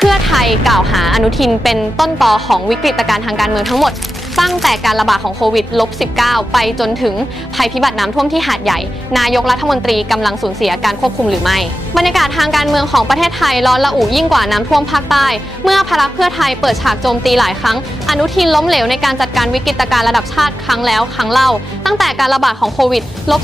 พื่อไทยกล่าวหาอนุทินเป็นต้นตอของวิกฤตการณ์ทางการเมืองทั้งหมด ตั้งแต่การระบาดของโควิดลบ19ไปจนถึงภัยพิบัติน้ำท่วมที่หาดใหญ่ นายกรัฐมนตรีกำลังสูญเสียการควบคุมหรือไม่ บรรยากาศทางการเมืองของประเทศไทยร้อนระอุยิ่งกว่าน้ำท่วมภาคใต้ เมื่อพรรคเพื่อไทยเปิดฉากโจมตีหลายครั้ง อนุทินล้มเหลวในการจัดการวิกฤตการระดับชาติครั้งแล้วครั้งเล่า ตั้งแต่การระบาดของโควิดลบ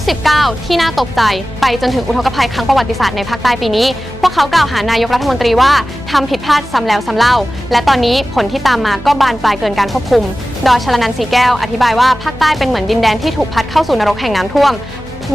19ที่น่าตกใจ ไปจนถึงอุทกภัยครั้งประวัติศาสตร์ในภาคใต้ปีนี้ พวกเขากล่าวหานายกรัฐมนตรีว่าทำผิดพลาดซ้ำแล้วซ้ำเล่า และตอนนี้ผลที่ตามมาก็บานปลายเกินการควบคุมดอยชลนันท์สีแก้ว อธิบายว่าภาคใต้เป็นเหมือนดินแดนที่ถูกพัดเข้าสู่นรกแห่งน้ำท่วม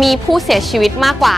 มีผู้เสียชีวิตมากกว่า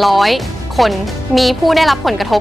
100 คน มีผู้ได้รับผลกระทบ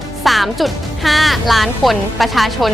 3.5 ล้านคน ประชาชน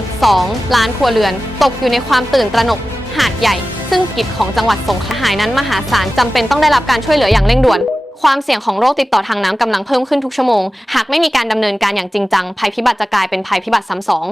1.2 ล้านครัวเรือน ตกอยู่ในความตื่นตระหนกหาดใหญ่ ซึ่งกิจของจังหวัดสงขลาหายนั้นมหาศาลจำเป็นต้องได้รับการช่วยเหลืออย่างเร่งด่วนความเสี่ยงของโรคติดต่อทางน้ำกำลังเพิ่มขึ้นทุกชั่วโมง หากไม่มีการดำเนินการอย่างจริงจัง ภัยพิบัติจะกลายเป็นภัยพิบัติซ้ำสอง